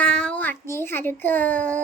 สวัสดีค่ะทุกค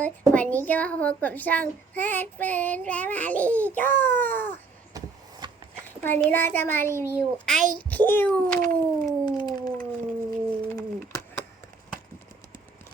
น วันนี้ก็มาพบกับช่องเพื่อนเป็นแฟมิลี่โจวันนี้เราจะมารีวิว IQ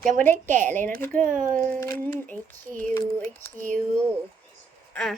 ยังไม่ได้แกะเลยนะทุกคน IQ IQ อะ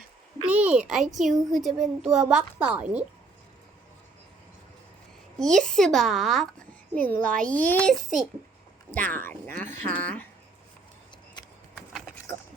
นี่ IQ คือจะเป็นตัวบล็อกต่อยนี้ยี่สิบบล็อกหนึ่งร้อยยี่สิบ ด่านนะคะ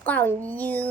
กล่องยื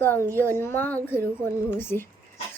กล่องยนมากคือทุกคนดูสิ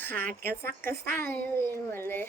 ขาดกระซักกระซ่าเลยหมดเลย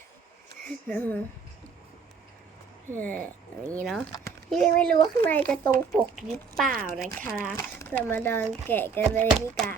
เอออย่างนี้เนาะพี่ไม่รู้ว่าข้างในจะตรงปกหรือเปล่านะคะ เรามาดองแกะกันเลยดีกว่า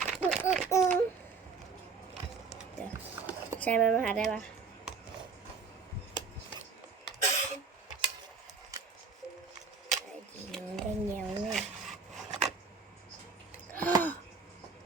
ใช้มันมาหาได้ปะ เงี้ยวได้เงี้ยวเลย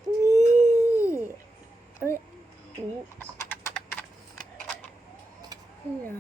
นี่เอ้ยอู้นี่เหรอ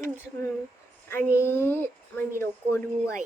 อืมอันนี้มันมีโลโก้ด้วย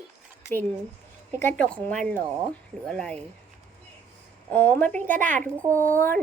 เป็นเป็นกระจกของมันเหรอ หรืออะไร อ๋อ มันเป็นกระดาษทุกคน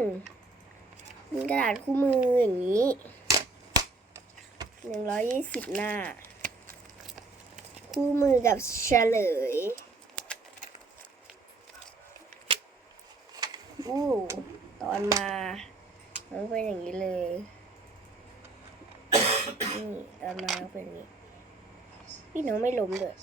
เป็นกระดาษคู่มืออย่างนี้หนึ่งร้อยยี่สิบหน้า คู่มือกับเฉลยอู้ตอนมามันเป็นอย่างนี้เลย นี่เอามาเป็นนี้ พี่น้องไม่ล้มเลย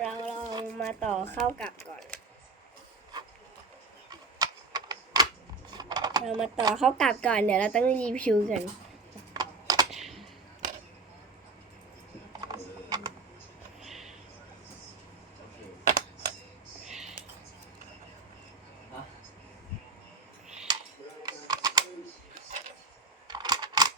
เราลองมาต่อเข้ากับก่อน เรามาต่อเข้ากลับก่อนเดี๋ยวเราต้องรีวิวกัน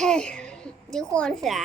ทุกคนเสีย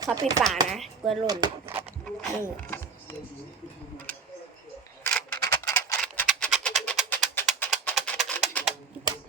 เขาปิดฝานะกลัวหล่นนี่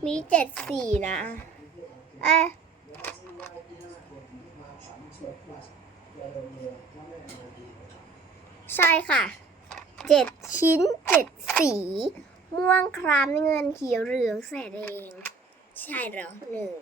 มีเจ็ดสีนะ เอใช่ค่ะ เจ็ดชิ้นเจ็ดสี ม่วงครามน้ำเงินเขียวเหลืองแสดง ใช่หรอหนึ่ง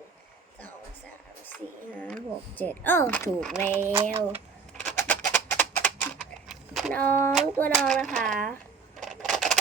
สองสามสี่ห้าหกเจ็ดเออถูกแล้วน้องตัวน้องนะคะ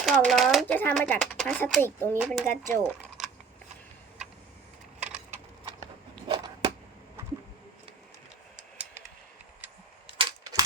กล่องน้องจะทำมาจากพลาสติกตรงนี้เป็นกระจก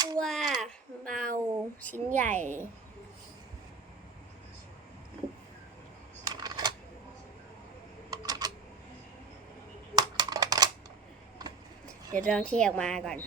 ตัวเบาชิ้นใหญ่ เดี๋ยวลองเทียออกมาก่อน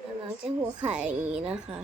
แล้วน้องจะหัวไข่อย่างนี้นะคะ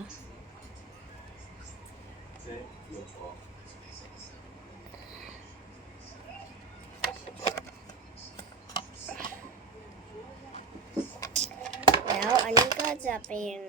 แล้วอันนี้ก็จะเป็น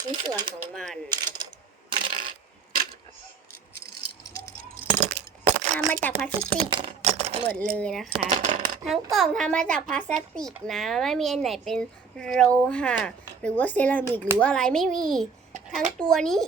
ชิ้นส่วนของมันำมาจากพลาสติกหมดเลยนะคะ ทั้งกล่องทำมาจากพลาสติกนะ ไม่มีอันไหนเป็นโลหะหรือว่าเซรามิกหรือว่าอะไรไม่มี ทั้งตัวนี้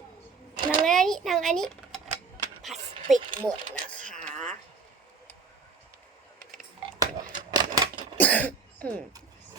ทั้งอันนี้ทั้งอันนี้พลาสติกหมดนะคะ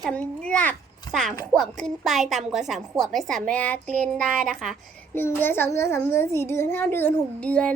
สำหรับสามขวบขึ้นไปต่ำกว่าสามขวบไม่สามารถเล่นได้นะคะหนึ่งเดือนสองเดือนสามเดือนสี่เดือนห้าเดือนหกเดือน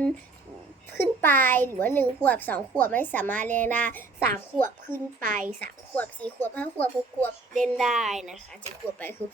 ขึ้นไปหรือว่าหนึ่งขวบสองขวบไม่สามารถเล่นได้สามขวบขึ้นไปสามขวบสี่ขวบห้าขวบหกขวบเล่นได้นะคะเจ็ดขวบไปคือ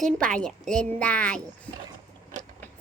ขึ้นไปเนี่ยเล่นได้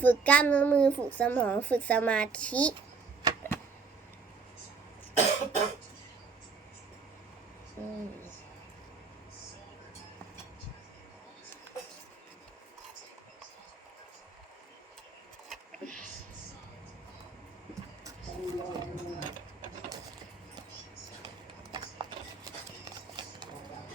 ฝึกกล้ามเนื้อมือฝึกสมองฝึกสมาธิ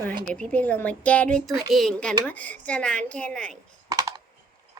เดี๋ยวพี่เพ่งลองมาแก้ด้วยตัวเองกันว่าจะนานแค่ไหน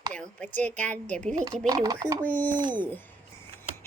เดี๋ยวไปเจอกัน เดี๋ยวพี่เพ่งจะไปดูคือมือ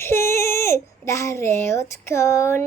ฮือได้แล้วทุกคน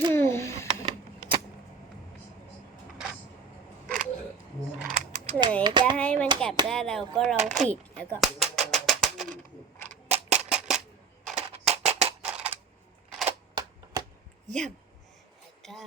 อืม ไหนจะให้มันกลับได้เราก็ลองผิดแล้วก็ย่ำแล้วก็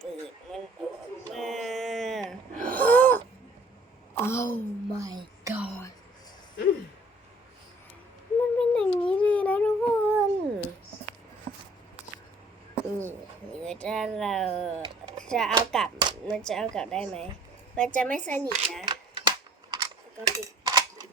เปิดมันออกมา Oh my god มันเป็นอย่างนี้เลยนะทุกคนอืมหรือถ้าเราจะเอากลับ มันจะเอากลับได้ไหม มันจะไม่สนิทนะแล้วก็ปิด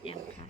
ยังค่ะ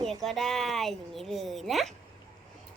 เนี่ยก็ได้อย่างนี้เลยนะ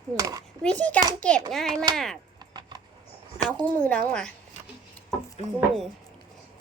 อืมวิธีการเก็บง่ายมาก เอาคู่มือน้องมาคู่มือ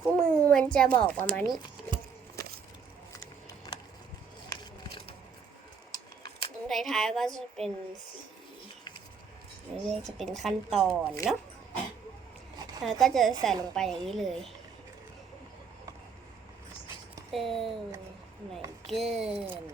คู่มือมันจะบอกประมาณนี้ตรงท้ายๆก็จะเป็นสีนี่จะเป็นขั้นตอนเนาะแล้วก็จะใส่ลงไปอย่างนี้เลย เออไม่เกิน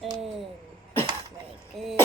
เออไม่เกิน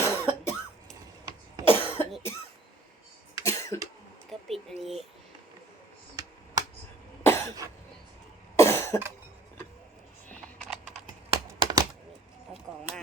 อย่างนี้ก็ปิดอันนี้ เอากล่องมา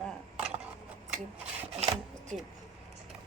ก็จิบกระจิบ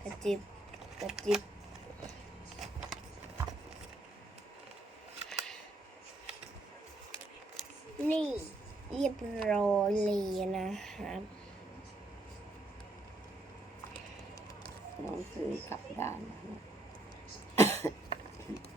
กระจิบกระจิบนี่ เรียบร้อยเลยนะครับหนังสือกลับด้านนะเนี่ย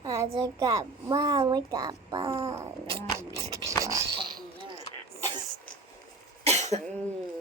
อาจจะกลับบ้างไม่กลับบ้างด้านเนี่ยว่าอืม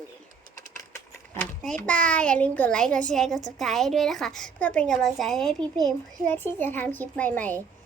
บายบายอย่าลืมกดไลค์ กดแชร์ กด subscribe ให้ด้วยนะคะ เพื่อเป็นกำลังใจให้พี่เพลงเพื่อที่จะทำคลิปใหม่ ๆ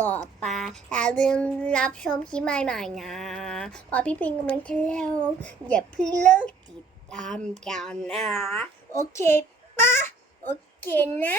ต่อไปอย่าลืมรับชมคลิปใหม่ๆนะเพอพี่เพลงกำลังเที่ยวอย่าเพิ่งเลิกติดตามกันนะ โอเคปะโอเคนะ